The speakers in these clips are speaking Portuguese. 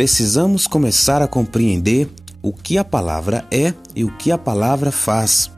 precisamos começar a compreender o que a palavra é e o que a palavra faz.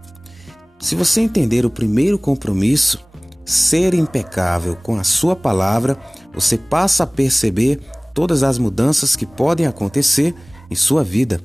Se você entender o primeiro compromisso, ser impecável com a sua palavra, você passa a perceber todas as mudanças que podem acontecer em sua vida.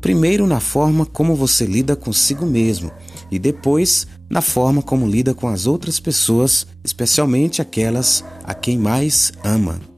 Primeiro, na forma como você lida consigo mesmo, e depois, na forma como lida com as outras pessoas, especialmente aquelas a quem mais ama.